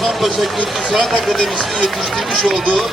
Bayrampaşa Kültür Sanat Akademisi'nin yetiştirmiş olduğu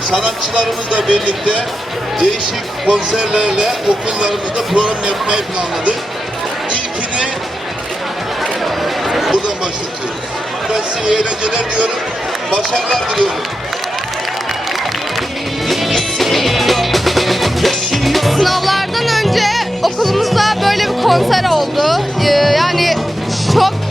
sanatçılarımızla birlikte değişik konserlerle okullarımızda program yapmayı planladık. İlkini buradan başlatıyoruz. Ben size eğlenceler diyorum. Başarılar diliyorum.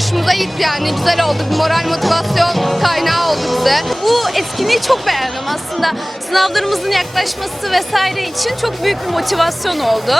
Hoşumuza gitti yani güzel oldu. Bir moral motivasyon kaynağı oldu bize. Bu etkinliği çok beğendim aslında. Sınavlarımızın yaklaşması vesaire için çok büyük bir motivasyon oldu.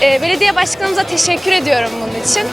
Ee, belediye başkanımıza teşekkür ediyorum bunun için.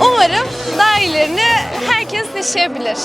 Umarım daha ilerini herkes yaşayabilir.